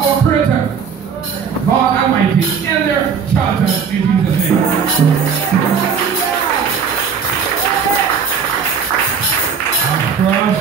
our Creator, God Almighty, in their children in Jesus' name. Across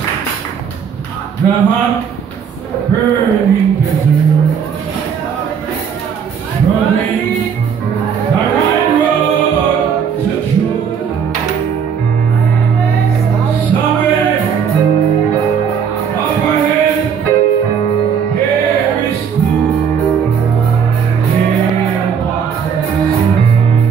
the heart, burn.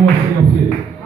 mão assim, ó filho.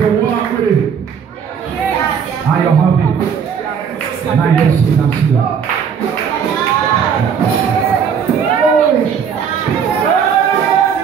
You walk with it. Are you happy? And I just you can see that.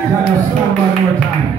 Can you stand one more time?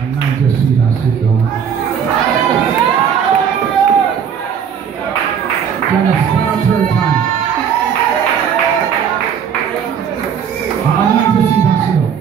And now just see that sit down. Can you stand third time? I now just see that sit down.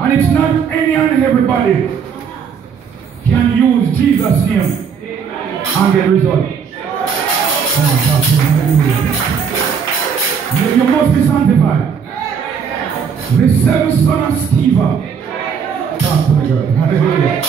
And it's not any and everybody can use Jesus' name and get results. You, you must be sanctified. The seven son of Stephen. To the. Hallelujah.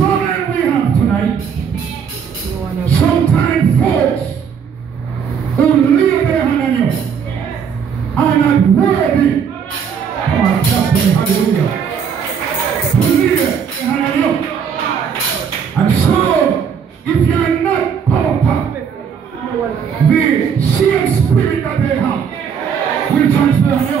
the same spirit that they have. Will transfer.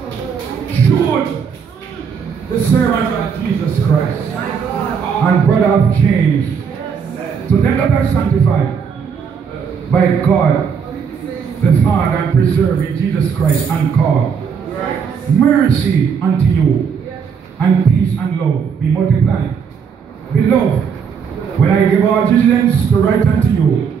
Lord, love. When I give our vigilance to write unto you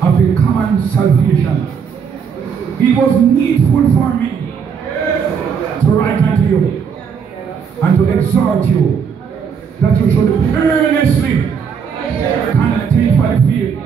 of a common salvation, it was needful for me to write unto you and to exhort you that you should earnestly contend for the faith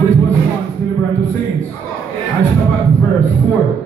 which was once delivered unto saints. I stop at verse 4.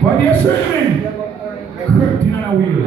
But are certainly, crept in on a wheel.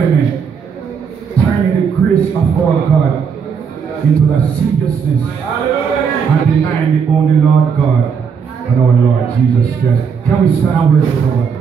government turning the grace of our God into lasciviousness and denying the only Lord God and our Lord Jesus Christ. Can we stand with the Lord?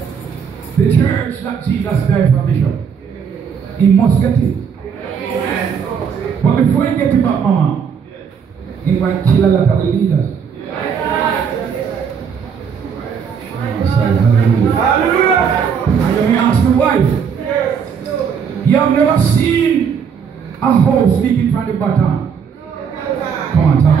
Come on, tell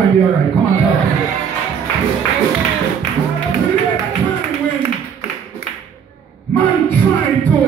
might be all right. Come on, come on. time when man tried to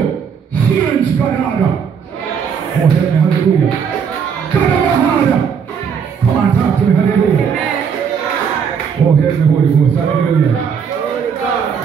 change God harder. Oh, help hallelujah. God harder. Come on, talk to me, hallelujah. Oh, help me, Holy hallelujah.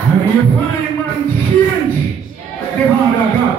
And you find man change the harder God.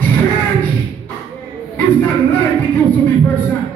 Change is not like it used to be first time.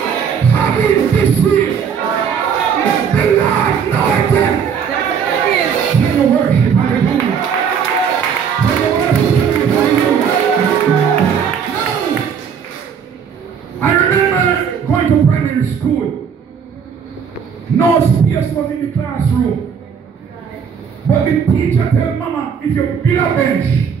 perish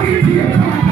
Glória a Deus.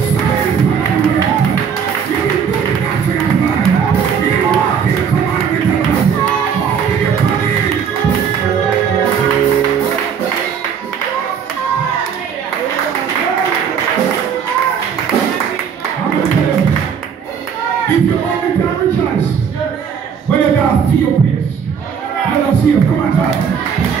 Where did God feel pierced? Let us hear. Come on, Father.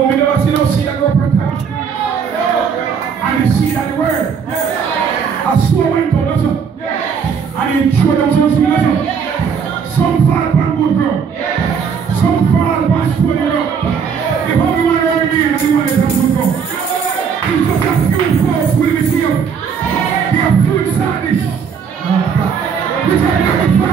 want me to, you see that girl for a time?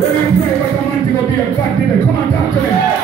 Every prayer that I want to be attracted, come and talk to me.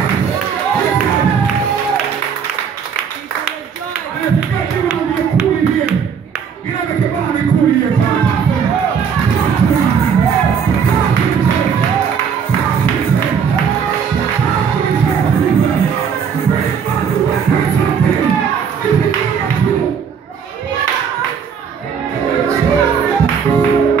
Música